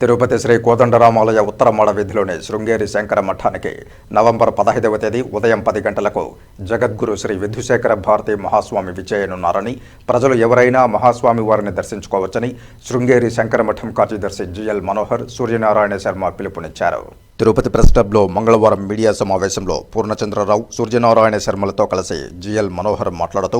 తిరుపతి శ్రీ కోదండరామాలయ ఉత్తర మడ వీధిలోని శృంగేరి శంకర మఠానికి నవంబర్ పదహైదవ తేదీ ఉదయం పది గంటలకు జగద్గురు శ్రీ విధుశేఖర భారతి మహాస్వామి విజయనున్నారని ప్రజలు ఎవరైనా మహాస్వామి వారిని దర్శించుకోవచ్చని శృంగేరి శంకర మఠం కార్యదర్శి జిఎల్ మనోహర్ సూర్యనారాయణ శర్మ పిలుపునిచ్చారు. తిరుపతి ప్రెస్ క్లబ్లో మంగళవారం మీడియా సమావేశంలో పూర్ణచంద్రరావు సూర్యనారాయణ శర్మలతో కలిసి జిఎల్ మనోహర్ మాట్లాడుతూ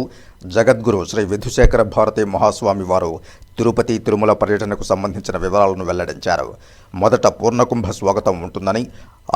జగద్గురు శ్రీ విధుశేఖర భారతి మహాస్వామి వారు తిరుపతి తిరుమల పర్యటనకు సంబంధించిన వివరాలను వెల్లడించారు. మొదట పూర్ణకుంభ స్వాగతం ఉంటుందని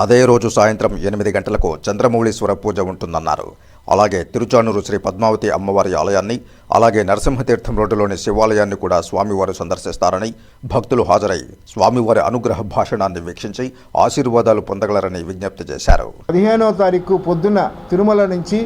అదే రోజు సాయంత్రం ఎనిమిది గంటలకు చంద్రమౌళీశ్వర పూజ ఉంటుందన్నారు. అలాగే తిరుచానూరు శ్రీ పద్మావతి అమ్మవారి ఆలయాన్ని అలాగే నరసింహతీర్థం రోడ్డులోని శివాలయాన్ని కూడా స్వామివారు సందర్శిస్తారని భక్తులు హాజరై స్వామివారి అనుగ్రహ భాషణాన్ని వీక్షించి ఆశీర్వాదాలు పొందగలరని విజ్ఞప్తి చేశారు. పదిహేనో తారీఖు పొద్దున్న తిరుమల నుంచి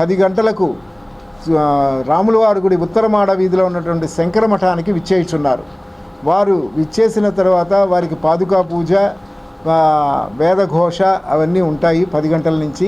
పది గంటలకు రాములవారు రాములవారి గుడి ఉత్తరమాడ వీధిలో ఉన్నటువంటి శంకర మఠానికి విచ్చేయిచున్నారు. వారు విచ్చేసిన తర్వాత వారికి పాదుకా పూజ వేదఘోష అవన్నీ ఉంటాయి పది గంటల నుంచి.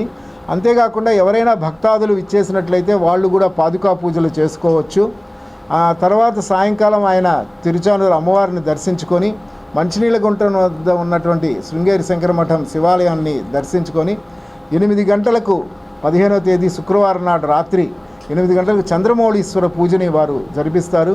అంతేకాకుండా ఎవరైనా భక్తాదులు విచ్చేసినట్లయితే వాళ్ళు కూడా పాదుకా పూజలు చేసుకోవచ్చు. ఆ తర్వాత సాయంకాలం ఆయన తిరుచానూరు అమ్మవారిని దర్శించుకొని మంచినీళ్ళ గుంట వద్ద ఉన్నటువంటి శృంగేరి శంకర మఠం శివాలయాన్ని దర్శించుకొని ఎనిమిది గంటలకు పదిహేనవ తేదీ శుక్రవారం నాడు రాత్రి ఎనిమిది గంటలకు చంద్రమౌళీశ్వర పూజని వారు జరిపిస్తారు.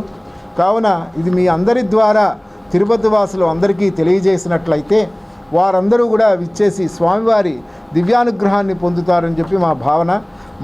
కావున ఇది మీ అందరి ద్వారా తిరుపతి వాసులు అందరికీ తెలియజేసినట్లయితే వారందరూ కూడా విచ్చేసి స్వామివారి దివ్యానుగ్రహాన్ని పొందుతారని చెప్పి మా భావన.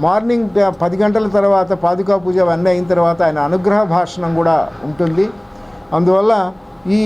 మార్నింగ్ పది గంటల తర్వాత పాదుకా పూజ అవన్నీ అయిన తర్వాత ఆయన అనుగ్రహ భాషణం కూడా ఉంటుంది. అందువల్ల ఈ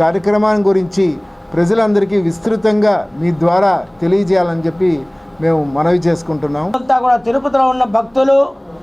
కార్యక్రమాన్ని గురించి ప్రజలందరికీ విస్తృతంగా మీ ద్వారా తెలియజేయాలని చెప్పి మేము మనవి చేసుకుంటున్నాం. అంతా కూడా తిరుపతిలో ఉన్న భక్తులు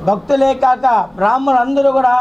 భక్తులే కాక బ్రాహ్మణులందరూ కూడా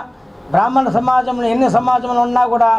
బ్రాహ్మణ సమాజంలో ఎన్ని సమాజంలో ఉన్నా కూడా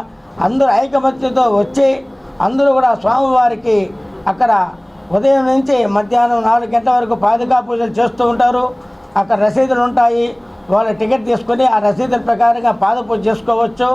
అందరూ ఐకమత్యంతో వచ్చి అందరూ కూడా స్వామివారికి అక్కడ ఉదయం నుంచి మధ్యాహ్నం నాలుగు గంటల వరకు పాదుకా పూజలు చేస్తూ ఉంటారు. అక్కడ రసీదులు ఉంటాయి. వాళ్ళ టికెట్ తీసుకొని ఆ రసీదుల ప్రకారంగా పాద పూజ చేసుకోవచ్చు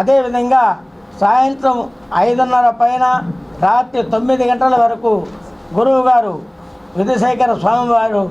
అదేవిధంగా సాయంత్రం ఐదున్నర పైన రాత్రి తొమ్మిది గంటల వరకు గురువు గారు విధుశేఖర స్వామివారు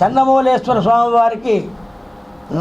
చందమూలేశ్వర స్వామివారికి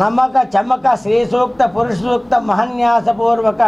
నమ్మక చమ్మక శ్రీ సూక్త పురుష సూక్త మహన్యాసపూర్వక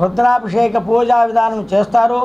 రుద్రాభిషేక పూజా విధానం చేస్తారు.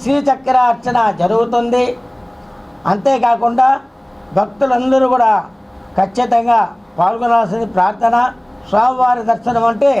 శ్రీచక్ర అర్చన జరుగుతుంది. అంతేకాకుండా భక్తులందరూ కూడా ఖచ్చితంగా పాల్గొనాల్సింది ప్రార్థన స్వామివారి దర్శనం అంటే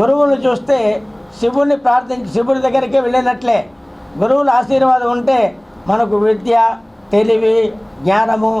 గురువులు చూస్తే శివుణ్ణి ప్రార్థించి శివుడి దగ్గరికి వెళ్ళినట్లే. గురువుల ఆశీర్వాదం ఉంటే మనకు విద్య తెలివి జ్ఞానము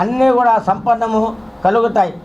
అన్నీ కూడా సంపన్నము కలుగుతాయి.